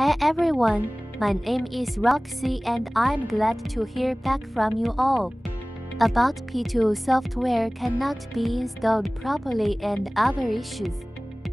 Hi everyone, my name is Roxy and I'm glad to hear back from you all. About P Tool software cannot be installed properly and other issues.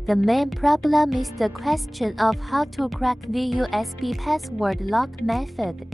The main problem is the question of how to crack the USB password lock method.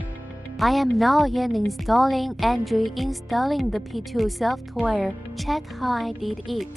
I am now in installing and reinstalling the P Tool software. Check how I did it.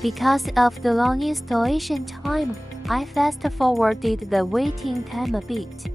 Because of the long installation time, I fast forwarded the waiting time a bit.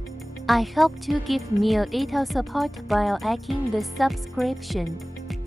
I hope to give me a little support while liking the subscription.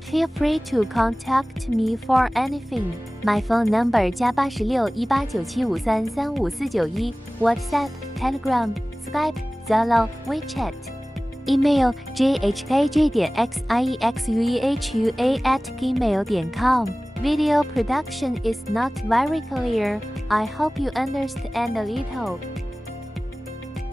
Feel free to contact me for anything. My phone number 加八十六一八九七五三三五四九一，WhatsApp、Telegram、Skype、Zalo、WeChat。Email jhkj 点 xiexueha at gmail 点 com。Video production is not very clear. I hope you understand a little.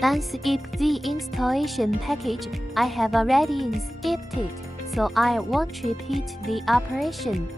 Unzip the installation package. I have already unzipped it, so I won't repeat the operation.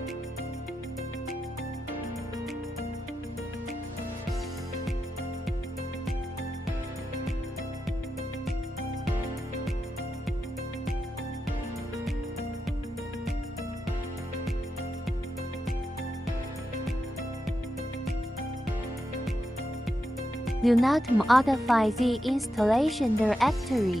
Do not modify the installation directory.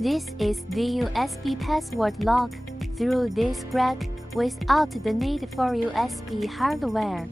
This is the USB password lock through this crack without the need for USB hardware.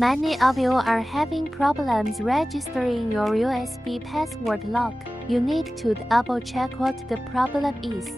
Many of you are having problems registering your USB password lock. You need to double check what the problem is.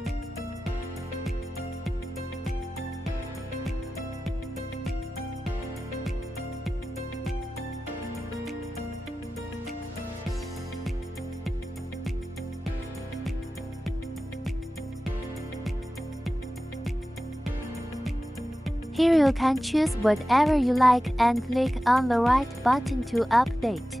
Here you can choose whatever you like and click on the right button to update.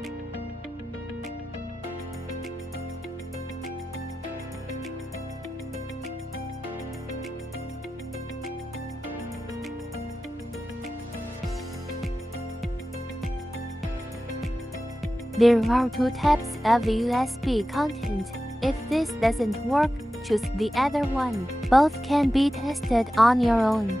There are two types of USB content. If this doesn't work, choose the other one. Both can be tested on your own.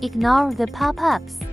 Ignore the pop-ups.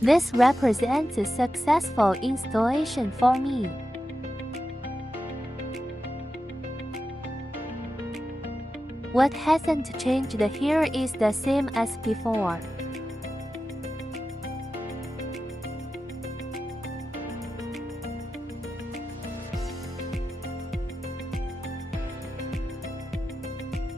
This represents a successful installation for me. What hasn't changed here is the same as before.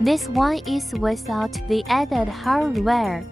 This one is without the added hardware.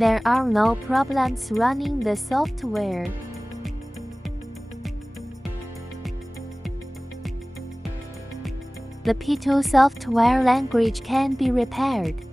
There are no problems running the software. The P Tool software language can be repaired.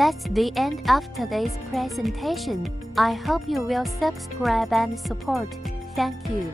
That's the end of today's presentation. I hope you will subscribe and support. Thank you.